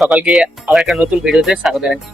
সকালকে আবার একটা নতুন ভিডিওতে স্বাগত জানাচ্ছি।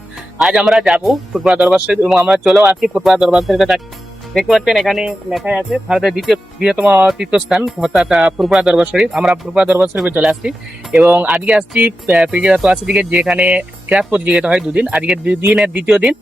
আজ আমরা যাব ফুটবল দরবার শরীফ এবং আমরা চলেও আসছি ফুটবল দরবার দেখ- দেখতে পাচ্ছেন, এখানে লেখাই আছে, ভারতের দ্বিতীয় বৃহত্তম তীর্থস্থান অর্থাৎ ফুরপুরা দরবার শরীফ আমরা ফুরপুরা দরবার শরীফে চলে আসছি এবং আজকে আসছি পিজিরা তো আছে দিকে, যেখানে ক্লাস প্রতিযোগিতা হয় দুদিন। আজকে দুদিনের দ্বিতীয় দিন।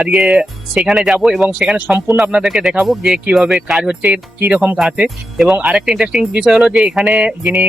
আজকে সেখানে যাব এবং সেখানে সম্পূর্ণ আপনাদেরকে দেখাবো যে কীভাবে কাজ হচ্ছে কি রকম আছে। এবং আরেকটা ইন্টারেস্টিং বিষয় হলো যে এখানে যিনি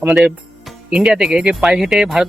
আমাদের ইন্ডিয়া থেকে, যে পায়ে হেঁটে ভারত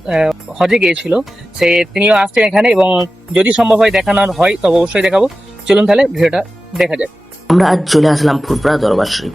হজে গিয়েছিল, সে তিনিও আসছেন এখানে এবং যদি সম্ভব হয় দেখানোর হয়, তবে অবশ্যই দেখাবো। চলুন তাহলে ভিডিওটা দেখা যাক। আমরা আজ চলে আসলাম ফুরপুরা দরবার শরীফ।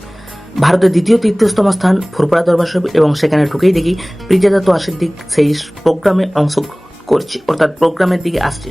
ভারতের দ্বিতীয় তীর্থস্তম স্থান ফুরপুরা দরবার শরীফ এবং সেখানে ঢুকেই দেখি প্রিজাদা তো আশির দিক সেই প্রোগ্রামে অংশগ্রহণ করছে, অর্থাৎ প্রোগ্রামের দিকে আসছে।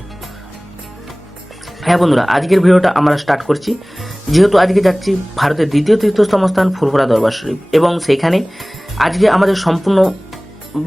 হ্যাঁ বন্ধুরা, আজকের ভিডিওটা আমরা স্টার্ট করছি। যেহেতু আজকে যাচ্ছি ভারতের দ্বিতীয় তীর্থস্তম স্থান ফুরফুরা দরবার শরীফ এবং সেখানে আজকে আমাদের সম্পূর্ণ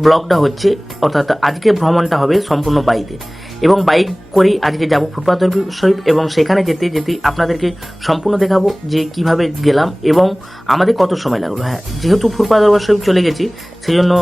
ব্লগটা হচ্ছে, অর্থাৎ আজকে ভ্রমণটা হবে সম্পূর্ণ বাইকে। এবং বাইক করেই আজকে যাব ফুটপাথ শরীফ এবং সেখানে যেতে যেতে আপনাদেরকে সম্পূর্ণ দেখাবো যে কীভাবে গেলাম এবং আমাদের কত সময় লাগল। হ্যাঁ যেহেতু ফুটপাথ দরবার শরীফ চলে গেছি সেই জন্য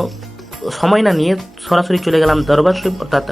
সময় না নিয়ে সরাসরি চলে গেলাম দরবার শরীফ অর্থাৎ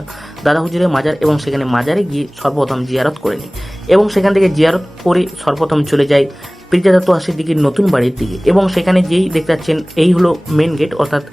দাদা হুজুরের মাজার এবং সেখানে মাজারে গিয়ে সর্বপ্রথম জিয়ারত করে নিই এবং সেখান থেকে জিয়ারত করে সর্বপ্রথম চলে যাই পিরজাদা তো আসে দিকে নতুন বাড়ির দিকে এবং সেখানে যেই দেখতে পাচ্ছেন, এই হলো মেন গেট অর্থাৎ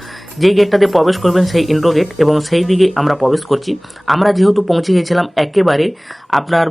যেই গেটটাতে প্রবেশ করবেন সেই ইন্ট্রো গেট এবং সেই দিকে আমরা প্রবেশ করছি। আমরা যেহেতু পৌঁছে গেছিলাম একেবারে আপনার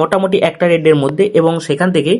মোটামুটি একটা রেডের মধ্যে এবং সেখান থেকে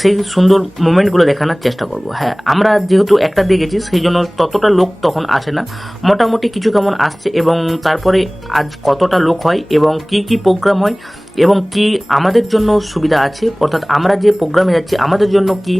সেই সুন্দর মুমেন্টগুলো দেখানোর চেষ্টা করব। হ্যাঁ আমরা যেহেতু একটা দিয়ে গেছি, সেই জন্য ততটা লোক তখন আসে না। মোটামুটি কিছু কেমন আসছে এবং তারপরে আজ কতটা লোক হয় এবং কি কি প্রোগ্রাম হয় এবং কি আমাদের জন্য সুবিধা আছে, অর্থাৎ আমরা যে প্রোগ্রামে যাচ্ছি, আমাদের জন্য কি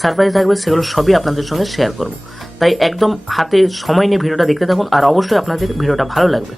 সারপ্রাইজ থাকবে সেগুলো সবই আপনাদের সঙ্গে শেয়ার করব। তাই একদম হাতে সময় নিয়ে ভিডিওটা দেখতে থাকুন, আর অবশ্যই আপনাদের ভিডিওটা ভালো লাগবে।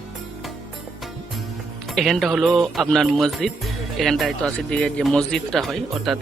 এখানটা হলো আপনার মসজিদ। এখানটায় তো আসির দিকে যে মসজিদটা হয়, অর্থাৎ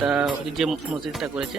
যে মসজিদটা করেছে,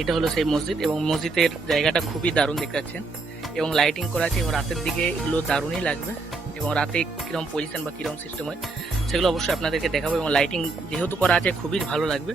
এটা হলো সেই মসজিদ এবং মসজিদের জায়গাটা খুবই দারুণ দেখাচ্ছেন এবং লাইটিং করা আছে এবং রাতের দিকে এগুলো দারুণই লাগবে। এবং রাতে কীরকম পজিশন বা কীরকম সিস্টেম হয়, সেগুলো অবশ্যই আপনাদেরকে দেখাবো এবং লাইটিং যেহেতু করা আছে খুবই ভালো লাগবে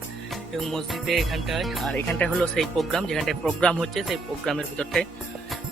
এবং মসজিদে এখানটায়, আর এখানটায় হলো সেই প্রোগ্রাম যেখানটায় প্রোগ্রাম হচ্ছে সেই প্রোগ্রামের ভিতরটায়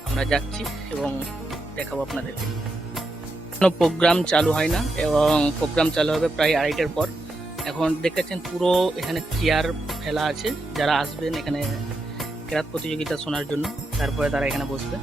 আমরা যাচ্ছি এবং দেখাবো আপনাদেরকে। কোনো প্রোগ্রাম চালু হয় না এবং প্রোগ্রাম চালু হবে প্রায় আড়াইটার পর। এখন দেখতেছেন পুরো এখানে চেয়ার ফেলা আছে, যারা আসবেন এখানে ক্রাত প্রতিযোগিতা শোনার জন্য, তারপরে তারা এখানে বসবে।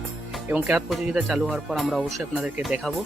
এবং ক্রাত প্রতিযোগিতা চালু হওয়ার পর আমরা অবশ্যই আপনাদেরকে দেখাবো।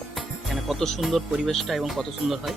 এখানে কত সুন্দর পরিবেশটা এবং কত সুন্দর হয়।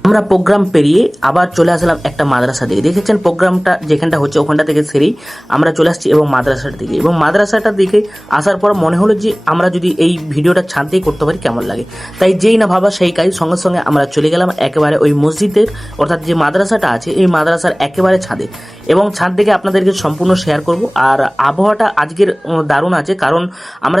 আমরা প্রোগ্রাম পেরিয়ে আবার চলে আসলাম একটা মাদ্রাসা দিকে। দেখেছেন প্রোগ্রামটা যেখানটা হচ্ছে, ওখানটা থেকে সেরেই আমরা চলে আসছি এবং মাদ্রাসার দিকে। এবং মাদ্রাসাটা দিকে আসার পর মনে হলো যে আমরা যদি এই ভিডিওটা ছাদতেই করতে পারি, কেমন লাগে? তাই যেই না ভাবা সেই কাজ, সঙ্গে সঙ্গে আমরা চলে গেলাম একেবারে ওই মসজিদের, অর্থাৎ যে মাদ্রাসাটা আছে, এই মাদ্রাসার একেবারে ছাদে। এবং ছাদ থেকে আপনাদেরকে সম্পূর্ণ শেয়ার করব। আর আবহাওয়াটা আজকের দারুণ আছে, কারণ আমরা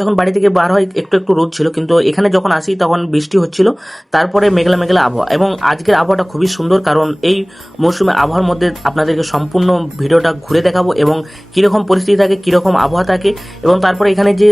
যখন বাড়ি থেকে বার হয় একটু একটু রোদ ছিল, কিন্তু এখানে যখন আসি তখন বৃষ্টি হচ্ছিল, তারপরে মেঘলা মেঘলা আবহাওয়া। এবং আজকের আবহাওয়াটা খুবই সুন্দর, কারণ এই মৌসুমে আবহাওয়ার মধ্যে আপনাদেরকে সম্পূর্ণ ভিডিওটা ঘুরে দেখাবো এবং কীরকম পরিস্থিতি থাকে, কীরকম আবহাওয়া থাকে এবং তারপরে এখানে যে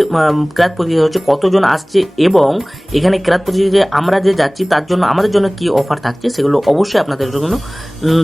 ক্রাত প্রতিযোগিতা হচ্ছে, কতজন আসছে এবং এখানে ক্রাত প্রতিযোগিতায় আমরা যে যাচ্ছি তার জন্য আমাদের জন্য কি অফার থাকছে সেগুলো অবশ্যই আপনাদের জন্য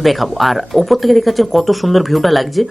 দেখাবো। আর ওপর থেকে দেখাচ্ছেন কত সুন্দর ভিউটা লাগছে।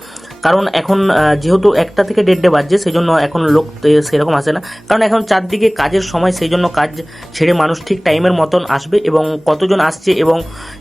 কারণ এখন যেহেতু একটা থেকে দেড়টে বাজছে সেই জন্য এখন লোক সেরকম আসে না। কারণ এখন চারদিকে কাজের সময় সেই জন্য কাজ ছেড়ে মানুষ ঠিক টাইমের মতন আসবে এবং কতজন আসছে এবং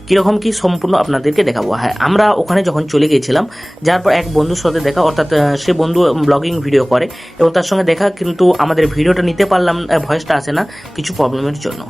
কীরকম কি সম্পূর্ণ আপনাদেরকে দেখাবো। হ্যাঁ আমরা ওখানে যখন চলে গিয়েছিলাম, যার পর এক বন্ধুর সাথে দেখা, অর্থাৎ সে বন্ধু ব্লগিং ভিডিও করে এবং তার সঙ্গে দেখা, কিন্তু আমাদের ভিডিওটা নিতে পারলাম ভয়েসটা আসে না কিছু প্রবলেমের জন্য।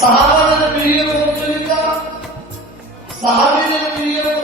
সাহাবাদের প্রিয়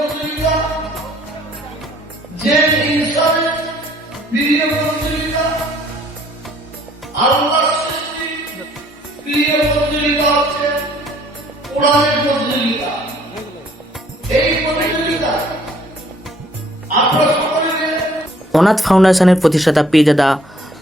অনাথ ফাউন্ডেশনের প্রতিষ্ঠাতা পেজাদা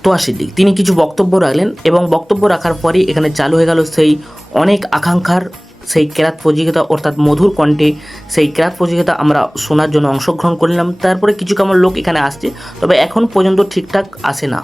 তোয়া সিদ্দিক তিনি কিছু বক্তব্য রাখলেন এবং বক্তব্য রাখার পরেই এখানে চালু হয়ে গেল সেই অনেক আকাঙ্ক্ষার সেই ক্রাত প্রতিযোগিতা অর্থাৎ মধুর কণ্ঠে সেই ক্রাত প্রতিযোগিতা আমরা শোনার জন্য অংশগ্রহণ করলাম। তারপরে কিছু কেমন লোক এখানে আসছে, তবে এখন পর্যন্ত ঠিকঠাক আসে না।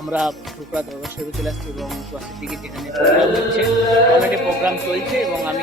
আমরা প্রোগ্রাম চলছে এবং আমি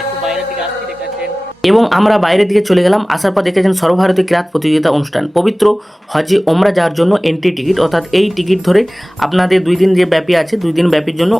একটু বাইরে থেকে আসছি দেখাচ্ছেন এবং আমরা বাইরের দিকে চলে গেলাম, আসার পর দেখেছেন সর্বভারতীয় ক্রীড়া প্রতিযোগিতা অনুষ্ঠান। পবিত্র হজে ওমরা যাওয়ার জন্য এন্ট্রি টিকিট অর্থাৎ এই টিকিট ধরে আপনাদের দুই দিন যে ব্যাপী আছে, দুই দিন ব্যাপীর জন্য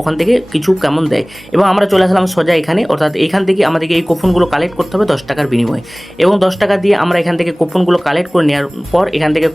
ওখান থেকে কিছু কেমন দেয়। এবং আমরা চলে আসলাম সোজা এখানে, অর্থাৎ এখান থেকে আমাদেরকে এই কুপনগুলো কালেক্ট করতে হবে দশ টাকার বিনিময়ে। এবং দশ টাকা দিয়ে আমরা এখান থেকে কুপনগুলো কালেক্ট করে নেওয়ার পর এখান থেকে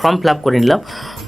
ফর্ম ফিল আপ করে নিলাম।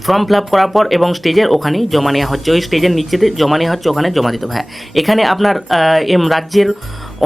ফর্ম ফিল আপ করার পর এবং স্টেজের ওখানেই জমা নেওয়া হচ্ছে। ওই স্টেজের নিচেতে জমা নেওয়া হচ্ছে, ওখানে জমা দিতে হবে। হ্যাঁ এখানে আপনার এম রাজ্যের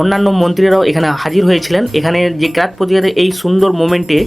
অন্যান্য মন্ত্রীরাও এখানে হাজির হয়েছিলেন। এখানে যে ক্রাত প্রতিযোগিতার এই সুন্দর মোমেন্টে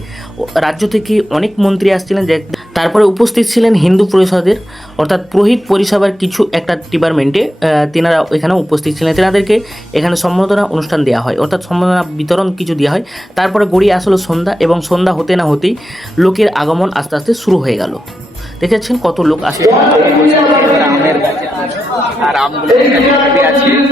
রাজ্য থেকে অনেক মন্ত্রী আসছিলেন যে তারপরে উপস্থিত ছিলেন হিন্দু পরিষদের, অর্থাৎ পুরোহিত পরিষেবার কিছু একটা ডিপার্টমেন্টে তেনারা এখানে উপস্থিত ছিলেন। তেনাদেরকে এখানে সম্বর্ধনা অনুষ্ঠান দেওয়া হয়, অর্থাৎ সম্বর্ধনা বিতরণ কিছু দেওয়া হয়। তারপরে গড়িয়ে আসলো সন্ধ্যা এবং সন্ধ্যা হতে না হতেই লোকের আগমন আস্তে আস্তে শুরু হয়ে গেল। দেখেছেন কত লোক আসছে আমের গাছের আর আমগুলো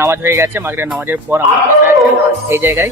নামাজ হয়ে গেছে। মাগরিবের নামাজের পর আমরা এই জায়গায়।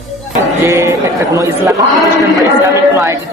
যে একটা কোনো অনুষ্ঠান ইসলামিক কোনো আয়োজিত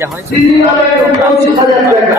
যা হয়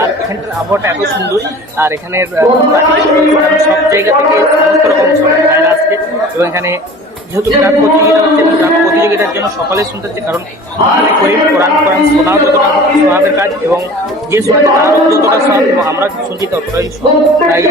আর এখানকার আবহাওয়াটা এত সুন্দর। আর এখানের সব জায়গা থেকে এবং এখানে যেহেতু গ্রাম প্রতিযোগিতা হচ্ছে এবং প্রতিযোগিতার জন্য সকলে শুনতে হচ্ছে কারণ মনে করি কোরআন কোরআন শোনাও যতটা শোনাদের কাজ এবং যে শোনাতে তারও যতটা সব এবং আমরা শুনছি ততটাই তাই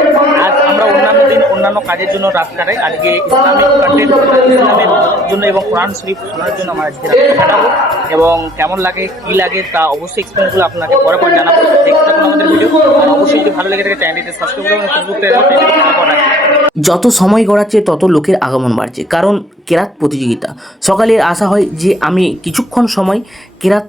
আজ আমরা অন্যান্য দিন অন্যান্য কাজের জন্য রাত কাটাই আজকে ইসলামিক কন্টেন্ট ইসলামের জন্য এবং কোরআন শরীফ শোনার জন্য আমরা আজকে রাত কাটাবো এবং কেমন লাগে কি লাগে তা অবশ্যই এক্সপিরিয়েন্সগুলো আপনাকে পরে পর জানাব দেখতে থাকুন আমাদের ভিডিও অবশ্যই যদি ভালো লেগে থাকে চ্যানেলটিতে সাবস্ক্রাইব করবেন ফেসবুক পেজে যত সময় গড়াচ্ছে, তত লোকের আগমন বাড়ছে। কারণ কেরাত প্রতিযোগিতা। সকালে আশা হয় যে, আমি কিছুক্ষণ সময় কেরাত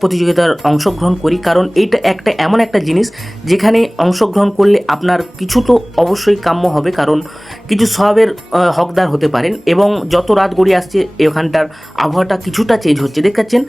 প্রতিযোগিতার অংশগ্রহণ করি। কারণ এইটা একটা, এমন একটা জিনিস যেখানে অংশগ্রহণ করলে আপনার কিছু তো অবশ্যই কাম্য হবে। কারণ কিছু সবের হকদার হতে পারেন এবং যত রাত গড়িয়ে আসছে, এখানটার আবহাওয়াটা কিছুটা চেঞ্জ হচ্ছে। দেখাচ্ছেন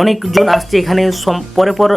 অনেকজন আসছে এখানে পরে পর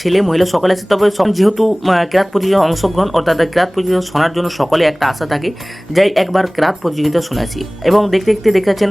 ছেলে, মহিলা সকলে আসছে তবে যেহেতু ক্রাত প্রতিযোগিতা অংশগ্রহণ, অর্থাৎ ক্রাত প্রতিযোগিতা শোনার জন্য সকলে একটা আশা থাকে, যাই একবার ক্রাত প্রতিযোগিতা শুনেছি। এবং দেখতে দেখতে দেখাচ্ছেন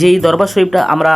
যে দরবার শরীফটা আমরা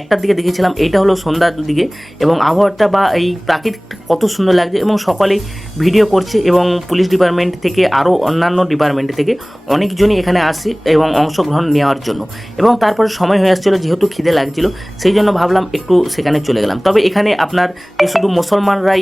একটার দিকে দেখেছিলাম, এইটা হলো সন্ধ্যার দিকে এবং আবহাওয়াটা বা এই প্রাকৃতিক কত সুন্দর লাগছে এবং সকলেই ভিডিও করছে এবং পুলিশ ডিপার্টমেন্ট থেকে আরও অন্যান্য ডিপার্টমেন্ট থেকে অনেকজনই এখানে আসে এবং অংশগ্রহণ নেওয়ার জন্য। এবং তারপরে সময় হয়ে আসছিল, যেহেতু খিদে লাগছিল, সেই জন্য ভাবলাম একটু সেখানে চলে গেলাম। তবে এখানে আপনার শুধু মুসলমানরাই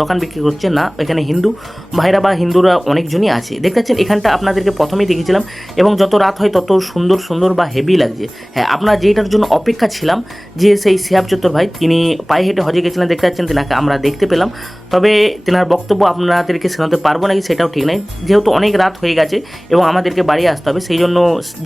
দোকান বিক্রি করছে না, এখানে হিন্দু ভাইরা বা হিন্দুরা অনেকজনই আছে। দেখতে পাচ্ছেন, এখানটা আপনাদেরকে প্রথমেই দেখেছিলাম এবং যত রাত হয় তত সুন্দর সুন্দর বা হেভি লাগছে। হ্যাঁ আপনার যেটার জন্য অপেক্ষা ছিলাম, যে সেই সিহাব চত্বর ভাই, তিনি পায়ে হেঁটে হজে গেছিলেন, দেখতে পাচ্ছেন, তেনাকে আমরা দেখতে পেলাম। তবে তেনার বক্তব্য আপনাদেরকে শোনাতে পারব নাকি সেটাও ঠিক নাই। যেহেতু অনেক রাত হয়ে গেছে এবং আমাদেরকে বাড়ি আসতে হবে, সেই জন্য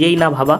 যেই না ভাবা।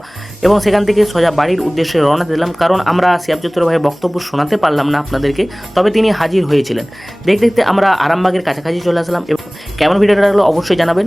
এবং সেখান থেকে সোজা বাড়ির উদ্দেশ্যে রওনা দিলাম, কারণ আমরা সিয়াব চত্বর ভাইয়ের বক্তব্য শোনাতে পারলাম না আপনাদেরকে, তবে তিনি হাজির হয়েছিলেন। দেখতে দেখতে আমরা আরামবাগের কাছাকাছি চলে আসলাম এবং কেমন ভিডিওটা লাগল অবশ্যই জানাবেন।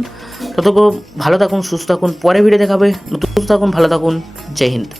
ততক্ষণ ভালো থাকুন, সুস্থ থাকুন, পরে ভিডিও দেখাবে। নতুন সুস্থ থাকুন, ভালো থাকুন, জয় হিন্দ।